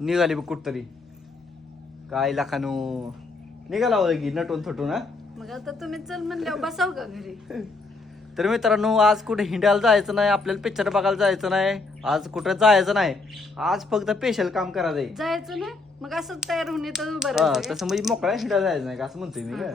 निघाली बघ कुठतरी. काय लाखानो. निघाला होता की नटून थटून हा? मग आता तुम्ही चल म्हणल्यावर बसाव का घरी? तर मित्रांनो आज कुठे हिंडायला जायचं नाही आपल्याला पिक्चर बघायला जायचं नाही आज कुठं जायचं नाही. आज फक्त स्पेशल काम करायचं आहे. जायचं नाही? मग असंच तयार होऊन येतं हा, राहायचं तसं म्हणजे मोकळ्या हिंडायला जायचं नाही का असं म्हणतोय मी काय.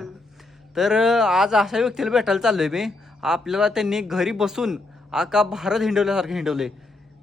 तर आज अशा व्यक्तीला भेटायला चाललोय मी. आपल्याला त्यांनी घरी बसून आका भारत हिंडवल्यासारखं हिंडवलंय.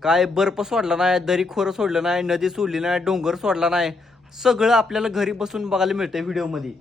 काय बर्फ सोडला नाही दरी खोरं सोडलं नाही नदी सोडली नाही डोंगर सोडला नाही. सगळं आपल्याला घरी बसून बघायला मिळतंय व्हिडिओमध्ये.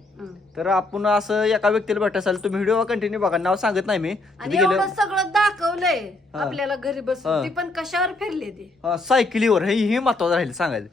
तर आपण असं एका व्यक्तीला भेटायचं असेल तुम्ही व्हिडिओ कंटिन्यू बघा. नाव सांगत नाही मी. आणि एवढं सगळं दाखवलंय. आपल्याला घरी बसून. ती पण कशावर फिरली ती? सायकलीवर. हे हे महत्वाचं राहील सांगायचं.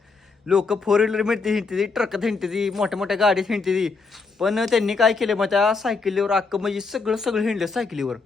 लोक फोर व्हीलर मिळते हिंडते ती ट्रकात हिंडते ती मोठ्या मोठ्या गाडीत हिंडते ती. पण त्यांनी काय केलं मग त्या सायकलीवर अख्खं म्हणजे सगळं सगळं हिंडलं सायकलीवर.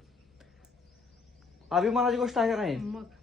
अभिमानाची गोष्ट आहे का नाही?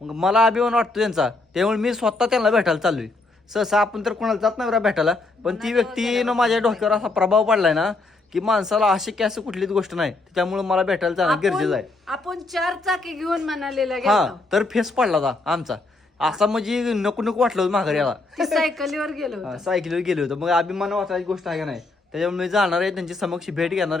मग मला अभिमान वाटतो त्यांचा. त्यामुळे मी स्वतः त्यांना भेटायला चाललोय. सहसा आपण तर कोणाला जात नाही बरं भेटायला पण ती व्यक्तीनं माझ्या डोक्यावर असा प्रभाव पडलाय ना की माणसाला अशी की असं कुठलीच गोष्ट नाही. त्यामुळे मला भेटायला जाणं गरजेचं आहे. आपण चार चाकी घेऊन मनालीला हा तर फेस पडला होता आमचा. असा म्हणजे नको नको वाटलं होतं माघारी याला ती सायकलीवर गेलो सायकलीवर गेलो होतो. मग अभिमान वाटायची गोष्ट आहे का नाही? त्याच्यामुळे मी जाणार आहे त्यांची समक्ष भेट घेणार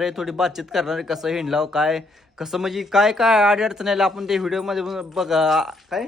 आहे थोडी बातचीत करणार आहे कसं हिंडलाव काय कसं म्हणजे काय काय अडचण आहे आपण ते व्हिडिओमध्ये बघा काय?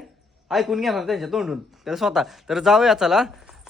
ऐकून घेणार त्यांच्या तोंडून तर स्वतः. तर जाऊया चला.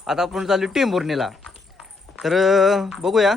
आता आपण चालू टेंभुर्णीला. तर बघूया.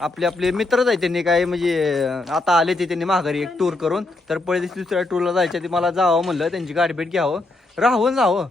आपले आपले मित्रच आहे त्यांनी काय म्हणजे आता आले ते त्यांनी माघारी एक टूर करून. तर पहिले दिवशी दुसऱ्या टूरला जायचं ते मला जावं म्हणलं त्यांची गाडी भेट घ्यावं. राहून जावं.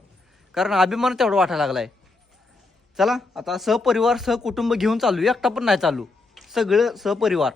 कारण अभिमान तेवढं वाटायला लागलाय. चला आता सहपरिवार सहकुटुंब घेऊन चालू एकटा पण नाही चालू. सगळं सहपरिवार.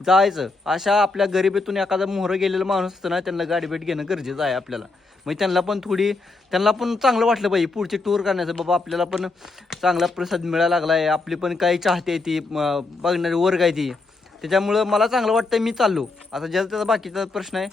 जायचं. अशा आपल्या गरिबीतून एखादा मोहरं गेलेला माणूस असतं ना त्यांना गाडी भेट घेणं गरजेचं आहे आपल्याला. मग त्यांना पण थोडी त्यांना पण चांगलं वाटलं पाहिजे. पुढची टूर करण्याचं बाबा आपल्याला पण चांगला प्रसाद मिळायला लागला आहे आपली पण काही चाहते आहे ती बघणारी वर्ग आहे ती. त्याच्यामुळं मला चांगलं वाटतं मी चाललो. आता ज्याचा त्याचा बाकीचा प्रश्न आहे.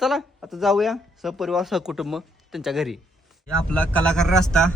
चला आता जाऊया. सहपरिवार सहकुटुंब त्यांच्या घरी. हे आपला कलाकार रस्ता.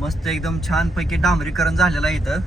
मस्त एकदम छानपैकी डांबरीकरण झालेलं आहे इथं.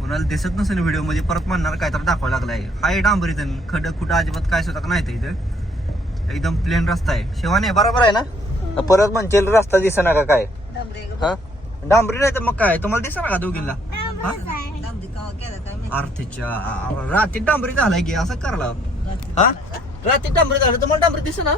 कोणाला दिसत नसेल व्हिडिओमध्ये परत म्हणणार काय तर दाखवायला लागला आहे हाय डांबरी इथं खड खुटं अजिबात काय सुद्धा नाही इथं. इथं एकदम प्लेन रस्ता आहे. शिवाने बरोबर आहे ना? परत म्हणचे रस्ता दिसना का काय? हा? डांबरी नाही तर मग काय? तुम्हाला दिसना का दोघींना? हा. आरतीच्या रात्री डांबरी झालाय की असं करायला. हा? रात्री? डांबरी झालं तुम्हाला डांबरी दिसना?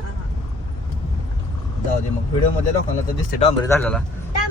जाऊ दे मग व्हिडिओमध्ये लोकांना तर दिसते डांबरी झालेला.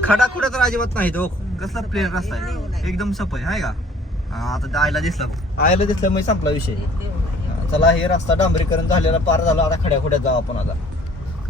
खडा खुडा तर अजिबात नाही तो. कसला प्लेन रस्ता आहे. एकदम सपय आहे का? हा आता आईला दिसला. आईला दिसलं मग संपला विषय. चला हे रस्ता डांबरीकरण झालेला पार झाला. आता खड्या खुड्यात जाऊ आपण आता?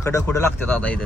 खडं खुडं लागतात आता इथं?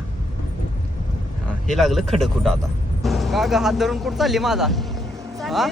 हा, लागलं खडं खुडं आता? का ग हात धरून कुठं चालली माझा?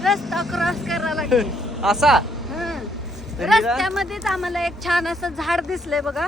रस्ता क्रॉस करायला लागली. असा? रस्त्यामध्येच आम्हाला एक छान असं झाड दिसलंय बघा.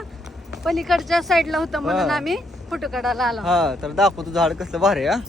पलीकडच्या साईडला होतं म्हणून. आम्ही. फोटो काढायला आलो. हा तर दाखवतो झाड कसलं भारी आहे, हा.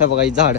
हे बघा हे झाड.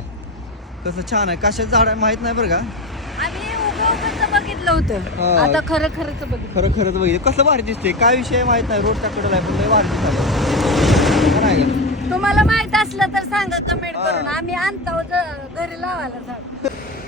कसं छान आहे. कशाचं झाड आहे माहीत नाही बरं का? आम्ही उभं उभंच बघितलं होतं. हा. आता खरं खरंच बघितलं. खरं खरंच बघितलं. कसलं भारी दिसते काय विषय माहीत नाही. रोडच्या कडेला आहे पण लय भारी दिसायला नाही का? तुम्हाला माहीत असलं तर सांगा कमेंट. करून. आम्ही आणतो ज- घरी लावायला झाड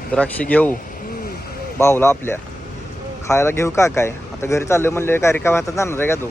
द्राक्षे घेऊ. बाहुला आपल्या. खायला घेऊ का काय? आता घरी चाललो म्हणले काय रिकाम आता जाणार आहे का तू?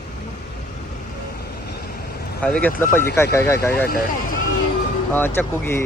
खायला घेतलं पाहिजे. काय काय काय काय काय? काय हा चक्कू घे.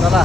चला.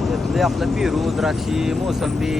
घेतले आपलं पेरू द्राक्षी मोसंबी.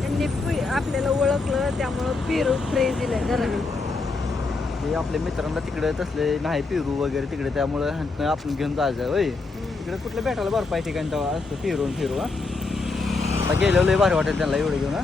त्यांनी आपल्याला ओळखलं त्यामुळं पेरू फ्री दिलंय घराने हे आपल्या मित्रांना तिकडे तसले नाही पेरू वगैरे तिकडे त्यामुळं आपण घेऊन जायचं होय. तिकडे कुठलं भेटायला बरं पाहिजे ठिकाणी तेव्हा? असतं फिरून फिरू हा? गेलेलो लय भारी वाटेल त्यांना एवढं घेऊन हा.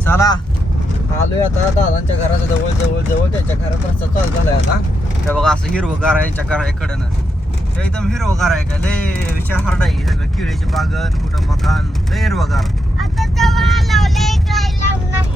चला आलोय आता दादांच्या घराच्या जवळ जवळ जवळ. त्यांच्या घरात रस्ता चालू झालाय आता. हे बघा असं हिरवगार आहे यांच्या घराकडनं हे एकदम हिरवगार आहे का? लय शहर आहे सगळं. किळीचे बागन कुठं मकान लय हिरवगार.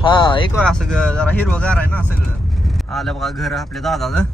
हा एक वेळ असं जरा हिरवगार आहे ना सगळं. आलं बघा घर आपल्या दादाचं.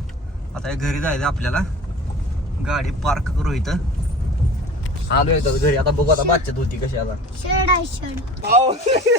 आता घरी जायचं आपल्याला. गाडी पार्क करू इथं. आलो येतात घरी. आता बघू आता बातच्यात होती कशी आता.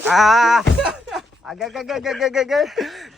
आ! अगं, अगं, अगं, अगं, अगं, अगं.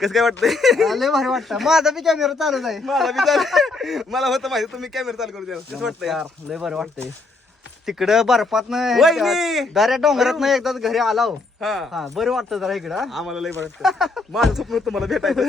कसं काय वाटतंय? लय भारी वाटतं. माझा बी कॅमेरा चालू आहे. मला बी चाल- मला होतं माहिती तुम्ही कॅमेरा चालू करू द्या. कसं. लय बरं वाटतंय. तिकडं बर्फात वहिनी! दऱ्या डोंगरात एकदा घरी आला हो. बरं वाटतं जरा इकडं. आम्हाला लय बरं माझं स्वप्न होतं तुम्हाला भेटायचं.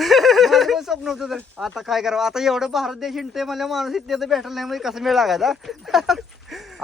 पण स्वप्न होतं तर आता काय करावं? आता एवढं भारत देश हिंडते मला माणूस इथे तर नाही म्हणजे कसं मिळ लागायचा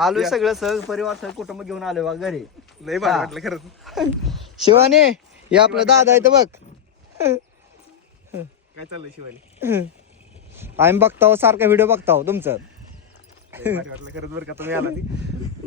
आलोय सगळं सहज परिवार सह कुटुंब घेऊन आलोय बघ घरी. लय भारी वाटलं खरंच शिवाने हे आपलं दादा आहे तर बघ. काय चाललंय शिवानी? आम्ही बघताव सारखा व्हिडिओ बघताव तुमचं. वाटलं. खरंच बरं का तुम्ही आला ती.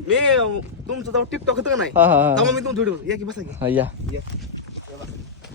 मी अं, तुमचं तेव्हा टिकटॉक होतं का नाही? हा हा तेव्हा मी तुमचं व्हिडिओ या की बसा की. हा या. या.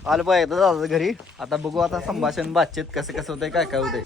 आलं एकदा दादा घरी. आता बघू आता संभाषण बातचीत कसं कसं होतंय काय काय होतंय.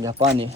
घ्या पाणी.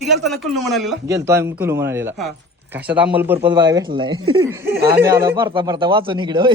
ती गेलता ना कुल्लू म्हणालेला? गेलतो आम्ही कुलू म्हणालेला. हा. कशात आम्हाला पर्पज बघायला भेटलं नाही. आम्ही आलो भरता भरता वाचून इकडे होय.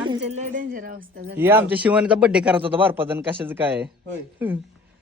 आमचे लय डेंजर अवस्था झाली. हे आमच्या शिवानीचा बर्थडे करत होता बर्फात आणि कशाचं काय? होय.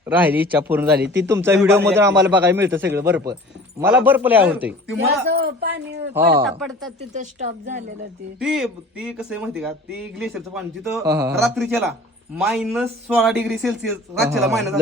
राहिली इच्छा पूर्ण झाली. ती तुमच्या व्हिडिओ मधून आम्हाला बघायला मिळतं सगळं बर्फ. मला बर्फ लय आवडतोय. ती मला त्याचं पाणी पडता पडता तिथं स्टॉप झालेलं ते. ती ती कसं आहे माहिती का? ती ग्लेशियरचं पाणी हा, तिथं हा. रात्रीच्याला मायनस सोळा डिग्री सेल्सिअस रात्रीला मायनस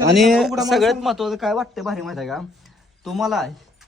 आणि सगळ्यात महत्वाचं काय वाटतं भारी माहिती आहे का? तुम्हाला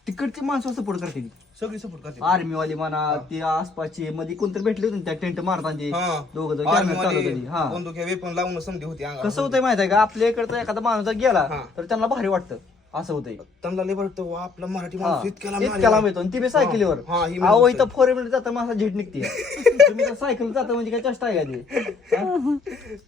तिकडची माणसं सपोर्ट करते सगळी सपोर्ट करते. आर्मी वाली म्हणा ती आसपासची मध्ये कोणतरी भेटले होते ना त्या टेंट मारताना हा. दोघं जण camera होती. हा. वेपन लावून संधी होती अंगावर. कसं होतंय माहिती आहे का? आपल्या इकडचा एखादा माणूस जर गेला. तर त्यांना भारी वाटतं. असं होतंय. त्यांना लय वाटतं वा आपला मराठी. माणूस इतक्या लांब इतक्या लांब आलेला. येतो आणि ती बी सायकलीवर. हा, ही अहो इथं फोर व्हीलर जाता माझा झेट निघते. तुम्ही तर सायकल जाता म्हणजे काय चेष्टा आहे का ती? हा?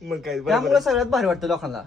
मग काय त्यामुळे सगळ्यात भारी वाटतं लोकांना.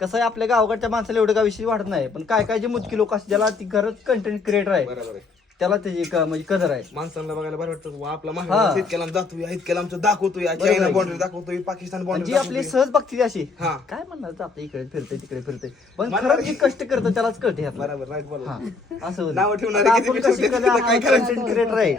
कसं आहे आपल्या गावाकडच्या माणसाला एवढं काय विषय वाटत नाही पण काय काय जे मुतकी लोक असतात ज्याला ती खरंच कंटेंट क्रिएटर आहे. बरोबर आहे. त्याला त्याची क- म्हणजे कदर आहे माणसांना बघायला बरं वाटतं वा आपला हा. महाराज इतक्या लांब जातोय इतक्या लांबचं दाखवतोय चायना आहे. बॉर्डर दाखवतोय पाकिस्तान आणि बॉर्डर जी आपली सहज बघते ती अशी हा. काय म्हणणार जातं इकडे फिरते तिकडे फिरते पण खरंच जी कष्ट करतं त्यालाच कळते ह्यातलं. बरोबर राईट बोला हा, असं होतं. नावं ठेवणारे आता किती आपण बी कशी ठेवते, कधी काय आपण करायचं? content creator आहे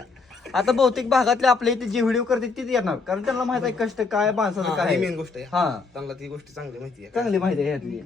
आता बहुतेक भागातले आपल्या इथे जे व्हिडिओ करते तीच येणार कारण त्यांना माहीत आहे कष्ट काय माणसाचं काय ही आहे. मेन गोष्ट आहे हा त्यांना ती गोष्ट चांगली माहिती आहे चांगली माहिती आहे ह्यातली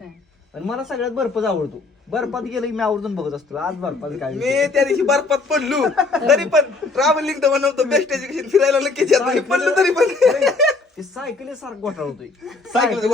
आणि मला सगळ्यात बर्फच आवडतो. बर्फात गेलं की मी आवर्जून बघत असतो. आज बर्फात काय मी त्या दिवशी बर्फात पडलो. तरी पण ट्रॅव्हलिंग तर बनवतो बेस्ट एज्युकेशन फिरायला नक्कीच येतो पडलो तरी पण. ते सायकली सारखं गोठा होतोय. सायकल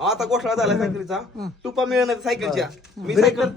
आता गोठळा झाला सायकलचा. टुपा मिळणार सायकलच्या. मी सायकल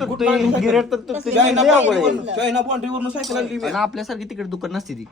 चायना बॉन्ड्रीवरून सायकल आणली मी. आणि आपल्यासारखी तिकडे दुकान नसते ती.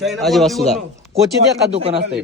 चायना अजिबात सुद्धा. बॉन्ड्रीवरून क्वचित एका दुकान असतंय.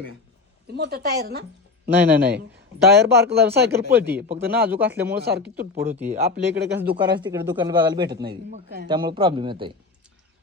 मोठं टायर ना? नाही नाही नाही. टायर बारक सायकल पळती. फक्त नाजूक असल्यामुळे सारखी तुटपड होती. आपल्या इकडे कसं दुकान असते तिकडे दुकान बघायला भेटत नाही. मग काय? त्यामुळे प्रॉब्लेम येत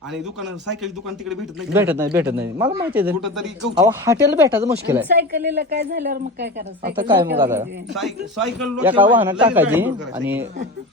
आणि दुकान सायकल दुकान तिकडे भेटत नाही भेटत नाही भेटत नाही. मला माहिती आहे कुठं तरी गवत- अहो हॉटेल भेटायचं मुश्किल आहे. सायकलीला काय झाल्यावर मग काय करायचं आता काय मग आता? सायकल सायकल एका वाहनात लगेच टाकायची करायची. आणि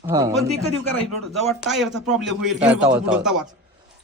हा. पण ती कधी करायची. जेव्हा टायरचा प्रॉब्लेम होईल. तवाच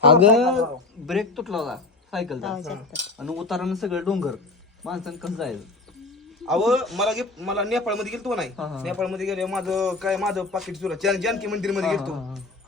अगं ब्रेक तुटला होता सायकलचा. आणि उतारानं सगळं डोंगर. माणसानं कसं जायचं? अहो मला गे- मला नेपाळमध्ये गेलतो नाही? हा, हा. नेपाळमध्ये गेले माझं काय माझं पाकिट चुरा जान- जानकी मंदिरमध्ये गेलतो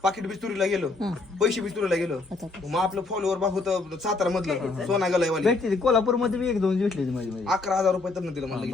पाकिट बी चोरीला गेलो पैसे बी चोरीला गेलो मग आपलं फॉलोवर बा होतं सातारा मधलं सोना गलायवाली भेटते कोल्हापूरमध्ये मी एक दोन माझी माझी. अकरा हजार रुपये त्यांना दिलं मला.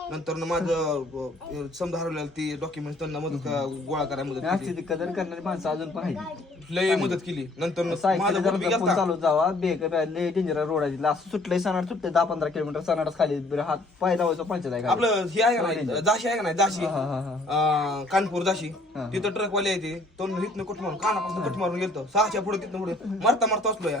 नंतर ना माझं समजा हरवलेलं ती डॉक्युमेंट त्यांना मदत का- गोळा करायला मदत केली. असते ती कदर करणारी माणसं अजून पण आहे लय मदत केली. नंतर ना सायकल जरा गेलता. चालू जावा बेग लय डेंजर रोड आहे असं सुटलंय सनाड सुटते दहा पंधरा किलोमीटर सनाडच खाली. बरं हात पाय लावायचं पंचायत आहे खाली. आपलं हे आहे का नाही? जाशी आहे का नाही? जाशी हा, हा, हा. अं, कानपूर जाशी. तिथं ट्रक वाले येते तो हिथनं कट मारून कानापासून कट मारून गेलतो? सहाच्या पुढे तिथनं पुढे. मारता मारता असलो या.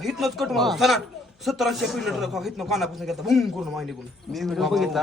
हिथनंच कट मारून? सनाट सत्तर ऐंशी किलोमीटर ट्रक हिथनं कानापासून गेलता. बुम करून माहिती निघून. मी व्हिडिओ बघितला.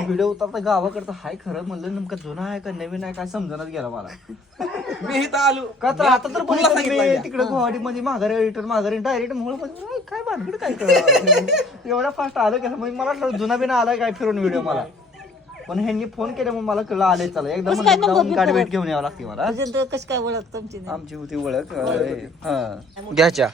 व्हिडिओ उतरता गावाकडचा हाय खरं म्हणलं नेमकं जुना आहे का नवीन आहे काय समजण्यात गेला मला. मी इथं आलो. का तर आता तर बघितलं सांगितलं. तिकडे गुवाहाटी मध्ये माघारी एडिटर माघारी डायरेक्ट म्हणून काय भानगड काय कळलं? एवढा फास्ट आलं कसं म्हणजे मला वाटलं जुना बिना आलाय काय फिरून व्हिडिओ मला. पण ह्यांनी फोन केल्यामुळे मला कळलं आले चला एकदा म्हणलं जाऊन गाडी भेट घेऊन यावं लागते मला. कशी काय ओळख तुमची? आमची होती ओळख अरे, हा. घ्या चहा.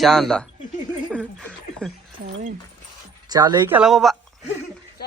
चहा आणला. चहा लई केला बाबा.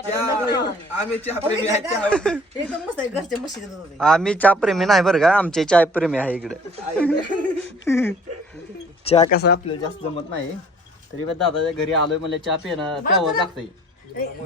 चहा- आम्ही चहा प्रेमी आहे चहा एकदम मस्त घरच्या मशीद होते. आम्ही चहा प्रेमी नाही बरं का? आमचे चाय प्रेमी आहे इकडे. चहा कसा आपल्याला जास्त जमत नाही. तरी पण दादाच्या घरी आलोय मला चहा पिणं प्यावं लागतंय.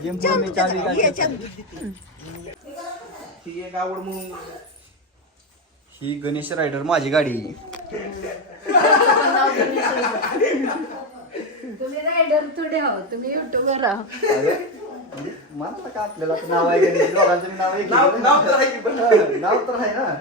जिम मी चहा बी काय करतो. ही एक आवड म्हणून. ही गणेश रायडर माझी गाडी. तुम्ही रायडर थोडे आहो तुम्ही युट्यूबर आहो म्हणजे मला का आपल्याला? नाव आहे गणेश दोघांचं नाव आहे की? नाव- नाव तर आहे की पण. हा, नाव तर आहे ना.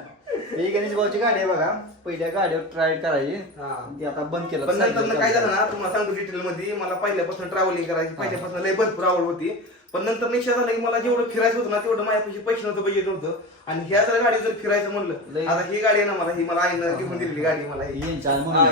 ही गणेश भाऊची गाडी आहे बघा. पहिल्या गाडीवर ट्राय करायची. हा. ती आता बंद केलं. पण नंतर काय झालं ना तुम्हाला सांगतो डिटेल मध्ये. मला पहिल्यापासून ट्रॅव्हलिंग करायची. पहिल्यापासून लय भरपूर आवड होती. पण नंतर निश्चय झाला की मला जेवढं फिरायचं होतं ना तेवढं माझ्यापाशी पैसे नव्हतं बजेट नव्हतं. आणि ह्या जर गाडी जर फिरायचं. म्हणलं आता ही गाडी आहे ना मला ही मला आईनं घेऊन दिलेली गाडी मला ही.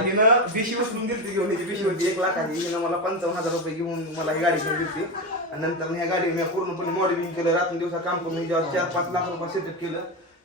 हिनं बिशी उचलून दिली घेऊन हिची बिशी होती एक लाखाची हिनं मला पंचावन्न हजार रुपये घेऊन मला ही गाडी घेऊन दिली आणि नंतर ह्या गाडी मी पूर्णपणे मॉडेलिंग केलं रात्र दिवसा काम करून ह्याच्यावर चार पाच लाख रुपये सेटअप केलं.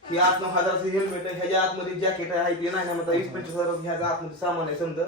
ही आठ नऊ हजाराचं हेल्मेट आहे ह्याच्या आतमध्ये जॅकेट आहे ते नाही ना मला वीस पंचवीस हजार ह्याच्या आतमध्ये सामान आहे समजा.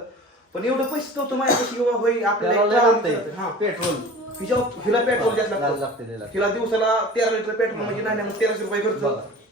पण एवढं पैसे नव्हतं माझ्यापाशी की बाबा त्याला आपल्याला पेट्रोल. हिच्यावर हिला पेट्रोल जास्त लागतं. हिला दिवसाला तेरा लिटर पेट्रोल म्हणजे नाही नाही, तेराशे रुपये खर्च.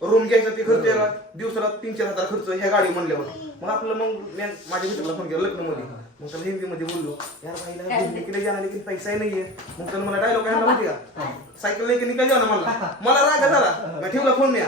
रूम घ्यायचा ते खर्च यायला दिवसाला तीन चार हजार खर्च ह्या गाडी म्हणल्यावर. मग आपलं मग मी माझ्या मित्राला फोन केला लग्नमध्ये मग त्याला हिंदीमध्ये बोललो यार भाईला घुमने जाणार लेकिन पैसा नाहीये. मग त्याला मला डायलॉग काय माहिती का? सायकल लेके निकाल जाऊ ना मला मला राग झाला ठेवला फोन मी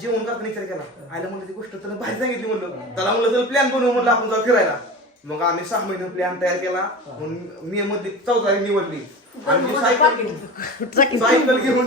जेवण करताना विचार केला. आयला म्हणलं ती गोष्ट त्याला बाहेर सांगितली म्हणलं. त्याला म्हणलं तर प्लॅन बनवू म्हणलं आपण जाऊ फिरायला. मग आम्ही सहा महिने प्लॅन तयार केला. मग मी मध्ये चौदा निवडली आणि सायकल सायकल घेऊन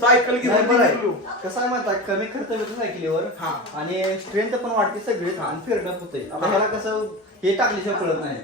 सायकल घेऊन बरं आहे. निघलो. कसं आहे माहिती आहे, कमी खर्च होतो सायकलीवर हा. आणि स्ट्रेंथ पण वाढते सगळी आणि फिरणं होते आता ह्याला कसं हे टाकल्याशिवाय कळत नाही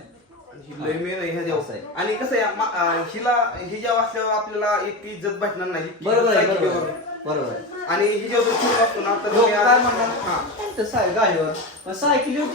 ही लय मेन आहे ह्या आहे. आणि कसं आहे मा- अं, हिला ही जेव्हा असल्यावर आपल्याला एक इज्जत भेटणार नाही बरोबर आहे बरोबर सायकलीवर. आहे. बरोबर आहे. आणि ही जेव्हा असतो ना तर लोक मी काय आज- म्हणणार हा. तसं आहे गाडीवर पण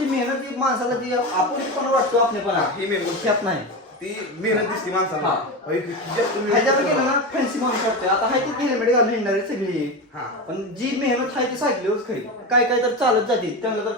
मेहनत ती माणसाला ती आपण पण वाटतो आपलेपणा हा, ही गोष्ट नाही ती मेहनत दिसते माणसाला. हा. होय, हिच्यात तुम्ही- ह्याच्यावर गेलं ना फॅन्सी माणूस वाटते आता हाय ती हेल्मेट घालून हिंडणारी सगळी. हा. पण जी मेहनत आहे ती सायकलीवरच खरी. काय काय तर चालत जाते. त्यांना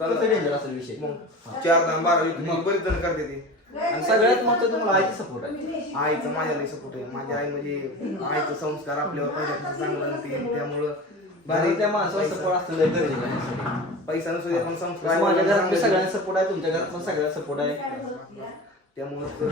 तर डेंजर असेल विषय. मग चार दहा बारा वीक बरेच जण करते ते. आणि सगळ्यात महत्त्वाचं तुम्हाला आयची सपोर्ट आहे. आईचं माझ्या लई सपोर्ट आहे. माझी आई म्हणजे आईचं संस्कार आपल्यावर पहिल्यापासून चांगलं नसते त्यामुळं भारी त्या माणसाला सपोर्ट असतं लय गरजेचं आहे. पैसा नसू दे पण संस्कार माझ्या घरात सगळ्यांना सपोर्ट आहे तुमच्या घरात पण सगळ्यांना सपोर्ट आहे. त्यामुळे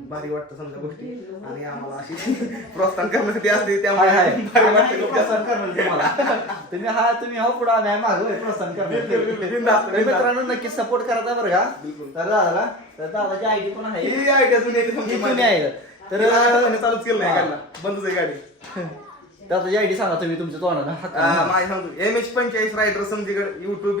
भारी वाटतं समजा गोष्टी. आणि आम्हाला अशी प्रोत्साहन करण्यासाठी असते हाय त्यामुळे भारी वाटतं प्रोत्साहन करणार तुम्हाला. तुम्ही हा तुम्ही हा पुढे आम्ही मागं आहे, प्रोत्साहन करणार. मित्रांनो नक्की सपोर्ट करायचा बरं का. तर दादाला तर दादाची आयडी पण आहे? ही आयडिया जुनी आहे ती ही तुमची जुनी आहे? तर चालूच केलं नाही हा. गाडीला. बंदच आहे गाडी. दादाची आयडी सांगा तुम्ही तुमच्या हक्कानं. माझ्या सांगतो. एम एच पंचेचाळीस रायडर समजीकडे युट्यूब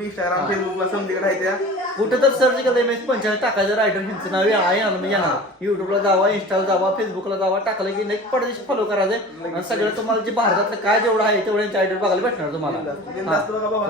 इंस्टाग्राम फेसबुकला समजीकडे आहे त्या. कुठं तर सर्च केलं एम एस पंचायत टाकायचं रायटर ह्यांचं नाव या- आहे ना म्हणजे येणार युट्यूबला जावा इंस्टाला जावा फेसबुकला जावा टाकलं की नाही पडदेशी फॉलो करायचं आणि सगळं तुम्हाला जे भारतातलं काय जेवढं आहे तेवढं यांच्या आयडिया बघायला भेटणार तुम्हाला.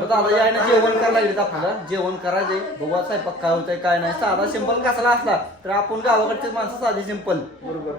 दादा या आहे जेवण करायला लागले आपल्याला. जेवण करायचंय. बघा स्वयंपाक काय होतंय काय नाही. साधा सिंपल कसाला असला तर आपण गावाकडचे माणसं साधी सिंपल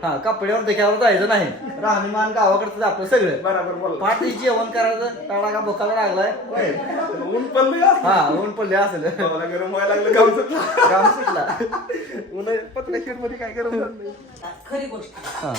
हा कपड्यावर देखावर जायचं नाही. राहणीमान गावाकडचं आपलं सगळं. बरोबर बोल पाठ जेवण करायचं टाळा का भोकाला लागलाय ऊन पडलं या. हा ऊन पडले असेल. गावाला गरम व्हायला लागलं गाव सुटलं. काम सुटला. ऊन मध्ये काय गरम नाही. खरी गोष्ट. हा.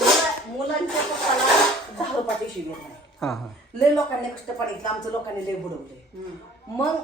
मुला- मुलांच्या पप्पाला नाही. हा हा. लय लोकांनी कष्ट पाडितलं आमचं लोकांनी लय बुडवले मग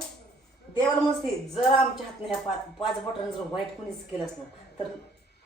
देवाला म्हणते जर आमच्या हातने ह्या पाच पाच बटन जर वाईट कोणीच केलं असलं तर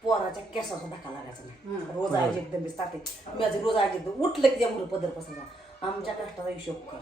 पोराच्या केसाचा धक्का लागायचा नाही. रोज आज एकदम टाके मी आज रोज आज एकदम उठलं की त्यामुळे पदर पसायचा आमच्या कष्टाचा हिशोब कर.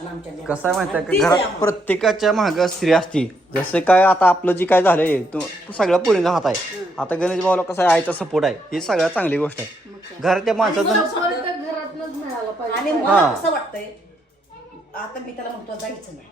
आणि आमच्या लेकराचा. कसं आहे माहिती का? घरात. प्रत्येकाच्या मागं स्त्री असती. जसं काय आता आपलं जी काय झालंय तो सगळ्या पुरींचा हात आहे. आता गणेश भाऊला कसं आहे आईचा सपोर्ट आहे. ही सगळ्यात चांगली गोष्ट आहे. घरातल्या माणसाचं सपोर्ट तर घरातनच मिळाला पाहिजे. आणि मला कसं वाटतंय आता मी त्याला म्हणतो जायचं नाही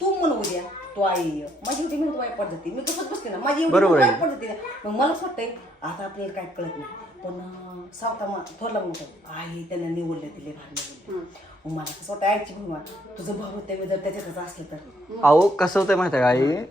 तू म्हण उद्या तू आई ये. माझी एवढी म्हणतो वाईट पद्धती मी कसं बसते ना. माझी एवढी बरोबर आहे. वाईट. मग मला असं वाटतंय आता आपल्याला काय कळत नाही. पण अं, सावता मा थोरला म्हणतो आई त्यांना निवडले तिले निवडले. मग मला कसं वाटतं आईची भूमा तुझं भाऊ ते जर त्याच्यातच असलं तर. अहो कसं होतंय माहिती आहे का आई?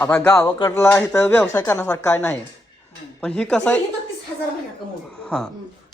आता गावाकडला इथं व्यवसाय करण्यासारखं काय नाही. पण ही कसं आहे तर तीस हजार महिना कमवतो. हा.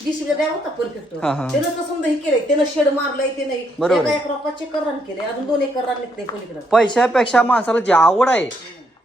जीसीबीला द्या होता परफेक्ट हा, हा. त्यानं तर समजा हे केलंय त्यानं शेड मारलंय ते नाही बरोबर एका आहे. रन केले अजून दोन एकर रन निघते पलीकडे. पैशापेक्षा माणसाला जी आवड आहे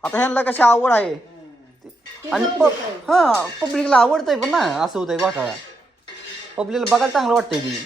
आता ह्यांना कशी आवड आहे? आणि प- हा पब्लिकला आवडतंय पण ना असं होतंय घोटाळा. पब्लिकला बघायला चांगलं वाटतंय ती.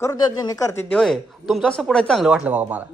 करू द्या ज्यांनी करते ते होय. तुमचा सपोर्ट आहे चांगलं वाटलं बाबा मला.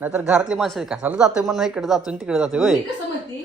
नाहीतर घरातली माणसं कशाला जातोय म्हणून इकडे जातोय आणि तिकडे जातोय होय. मी कसं म्हणते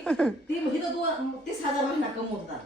ती हिथं दोन तीस हजार महिना कमवतात.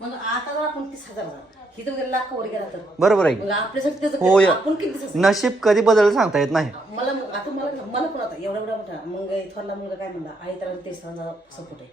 मग आता जर आपण तीस हजार झाला ही तर उद्या लाखावर गेला तर बरोबर आहे. मग आपल्यासाठी त्याचं हो काय? या. आपण किती दिवस नशीब कधी बदल सांगता येत नाही. मला आता मला मला पण आता एवढा एवढा मोठा मग थोरला मुलगा काय म्हणला आई त्याला ते सपोर्ट आहे.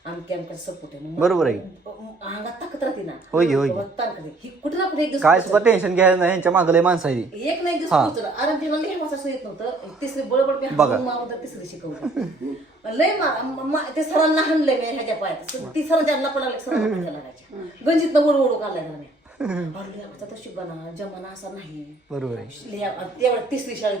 आमच्या आमच्या सपोर्ट आहे. मग बरोबर आहे. अंगात ताकद राहते ना. होय की, होय ताकद आहे. ही कुठे ना कुठे एक दिवस काय सुद्धा टेन्शन घ्यायचं नाही यांच्या मागले माणसं आहे. एक नाही दिवस पोहोचलं अरे तिला लय वाचायचं येत नव्हतं. तिसरी बळबळ मी बघा. हाणून मारून तर तिसरी शिकवलं लय मार म- म- ते सरांना हाणलंय मी ह्याच्या पायात. ती सरांच्या लपा लागले सरांना लागायच्या. गंजीत ओढ ओढू काढलाय त्याला मी. अरे लय आमचा तर शिकवणा जमाना असा नाही. बरोबर आहे. लय आ- तेवढ्या तिसरी शाळेत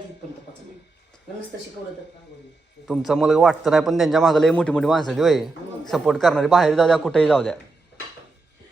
इथपर्यंत पोहोचलं नुसतं शिकवलं तर. तुमचा मुलगा वाटतं नाही पण त्यांच्या मागले मोठी मोठी माणसं होय. सपोर्ट करणारे. बाहेर जाऊ द्या कुठेही जाऊ द्या.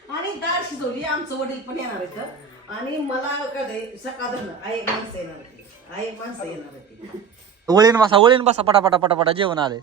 आणि डाळ शिजवली आमचं वडील पण येणार आहेत आणि मला काय सकाळ आई माणसं येणार होती. आई माणसं येणार होती. वळीन बसा वळीन बसा पटापटा पटापटा जेवण आले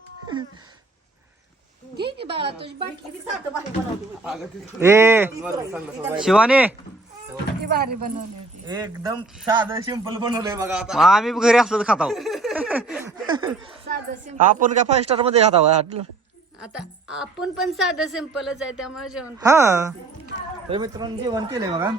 घे की बाळा तुझी बाटली किती सारखं भारी बनवली ए शिवानी. किती भारी बनवली होती एकदम साधं सिंपल बनवलंय बघा आता. आम्ही घरी असतो खाताव. साधं सिंपल आपण काय फाईव्ह स्टारमध्ये खाताव हॉटेल आता आपण पण साधं सिंपलच आहे त्यामुळे जेवण हा. तर मित्रांनो जेवण केलंय बघा.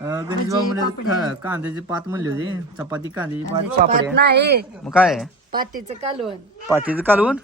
अं, गणेश भाऊ म्हणजे कांद्याची पात म्हणली होती. चपाती कांद्याची पात पापड नाही. मग काय? पातीचं कालवण. पातीचं कालवून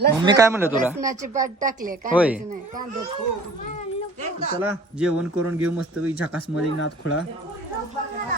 मग मी काय म्हणलं तुला? लसणाची पात टाकली होय. नाही चला जेवण करून घेऊ मस्त झकासमध्ये नाथ खुळा.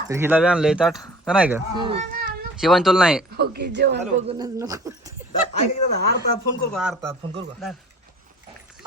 तर हिला बी आणलंय ताट का नाही का शिवानी तुला नाही. ओके जेवण बघूनच नको. अर्धा फोन करू का? अर्धा फोन करू का?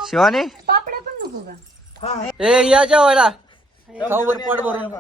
शिवानी? पापड्या पण नको का? ए या जेवायला. खाऊ पोट भरून.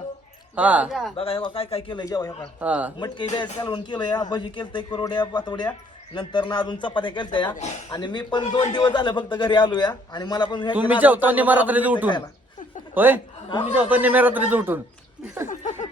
हा. बघा. हे बघा काय काय केलंय जेव्हा हे बघा. हा. मटकी द्यायचं कालवण केलं या भजी केलतंय कुरवड्या पातवड्या. नंतर ना अजून चपात्या केलत्या या. आणि मी पण दोन दिवस झालं फक्त घरी आलो या आणि मला पण हे तुम्ही जेवता चांगलं निमा रात्रीच उठून. खायला. होय? तुम्ही जेवता निम्या रात्रीच उठून.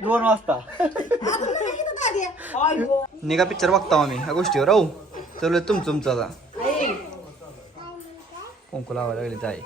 दोन वाजता. निघा पिक्चर बघता आम्ही ह्या गोष्टीवर. हो चलो तुम तुमचा आता. कुंकू लावायला लागले जाय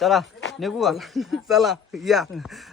चला. निघू का चला या.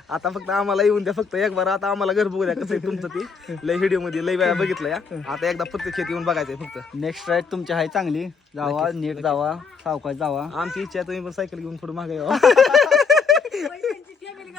आता फक्त आम्हाला येऊन द्या फक्त एक बार. आता आम्हाला घर बघू द्या कसं आहे तुमचं ते. लय व्हिडिओमध्ये लय वेळा बघितलं या. आता एकदा प्रत्यक्ष येऊन बघायचंय फक्त. नेक्स्ट राईड तुमची आहे चांगली. जावा नीट जावा. सावकाश जावा. आमची इच्छा आहे तुम्ही पण सायकल घेऊन थोडं मागे यावं.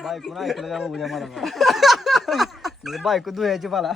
बायको ऐकलं का बघू द्या मला म्हणजे बायको धुयाची मला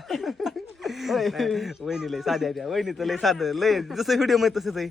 वहिनी लय साध्या त्या. वहिनीचं लय साधं लय जसं व्हिडिओमध्ये तसंच आहे.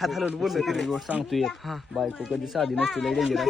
हात हलवून बोललं तरी गोष्ट सांगतो एक. बायको कधी साधी नसते लय डेंजर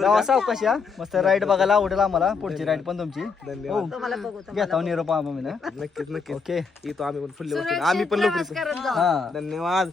जावा सावकाश या मस्त राईड बघायला आवडेल आम्हाला. पुढची राईड पण तुमची. धन्यवाद. घेता निरोप आम्ही ना. नक्कीच नक्कीच. ओके. येतो आम्ही पण फुल्ले वरती. आम्ही पण लवकर हा. धन्यवाद.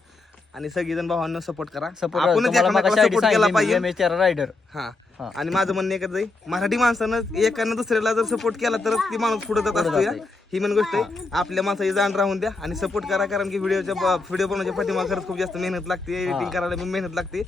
आणि सगळेजण भावांना सपोर्ट करा. सपोर्ट आपणच एकमेकाला सपोर्ट केला पाहिजे. एम एच रायडर हा हा. आणि माझं म्हणणं एकच आहे मराठी माणसानं एकानं दुसऱ्याला जर सपोर्ट केला तर ती माणूस पुढे जात असतो या. ही मन गोष्ट आहे. आपल्या माणसाची जाण राहून द्या आणि सपोर्ट करा कारण की व्हिडिओच्या व्हिडिओ बनवण्याच्या पाठीमागे खरंच खूप जास्त मेहनत लागते एडिटिंग करायला मेहनत लागते.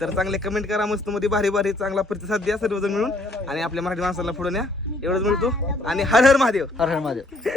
तर चांगले कमेंट करा मस्त मध्ये भारी भारी चांगला प्रतिसाद द्या सर्वजण मिळून. आणि आपल्या मराठी माणसाला पुढे न्या. एवढंच म्हणतो आणि हर हर महादेव. हर हर महादेव.